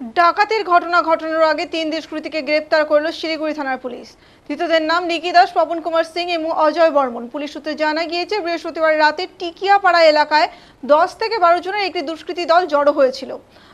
ডাকাতির ঘটনা ঘটানোর আগে তিন দুষ্কৃতীকে গ্রেপ্তার করল শিলিগুড়ি থানার পুলিশ। ধৃতদের নাম নিকি দাস, পবন কুমার সিং এবং অজয় বর্মন। পুলিশ সূত্রে জানা গিয়েছে, বৃহস্পতিবার রাতে টিকিয়াপাড়া এলাকায় দশ থেকে বারো জনের একটি দুষ্কৃতী দল জড়ো হয়েছিল।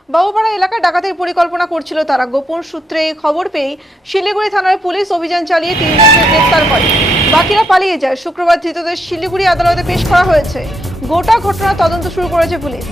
বাবুপাড়া এলাকায় ডাকাতির পরিকল্পনা করছিল তারা। গোপন সূত্রে এই খবর পেয়ে শিলিগুড়ি থানার পুলিশ অভিযান চালিয়ে তিনজনকে গ্রেপ্তার করে। বাকিরা পালিয়ে যায়। শুক্রবার ধৃতদের শিলিগুড়ি আদালতে পেশ করা হয়েছে। গোটা ঘটনা তদন্ত শুরু করেছে পুলিশ।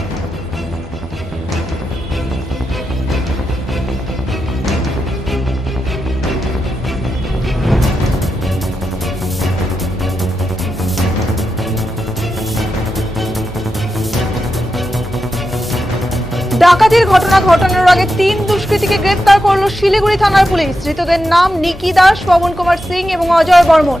ডাকাতির ঘটনা ঘটানোর আগে তিন দুষ্কৃতীকে গ্রেপ্তার করল শিলিগুড়ি থানার পুলিশ। ধৃতদের নাম নিকি দাস পবন কুমার সিং এবং অজয় বর্মন।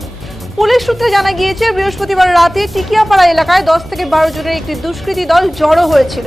পুলিশ সূত্রে জানা গিয়েছে, বৃহস্পতিবার রাতে টিকিয়াপাড়া এলাকায় দশ থেকে বারো জনের একটি দুষ্কৃতী দল জড়ো হয়েছিল।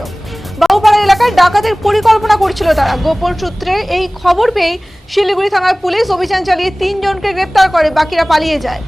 বাবুপাড়া এলাকায় ডাকাতের পরিকল্পনা করছিল তারা। গোপন সূত্রে এই খবর পেয়ে শিলিগুড়ি থানার পুলিশ অভিযান চালিয়ে তিনজনকে গ্রেপ্তার করে, বাকিরা পালিয়ে যায়।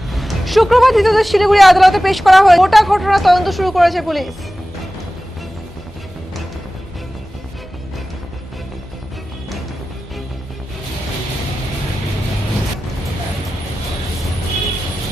শুক্রবার ধৃতদের শিলিগুড়ি আদালতে পেশ করা হয়। গোটা ঘটনা তদন্ত শুরু করেছে পুলিশ।